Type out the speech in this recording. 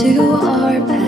to our past.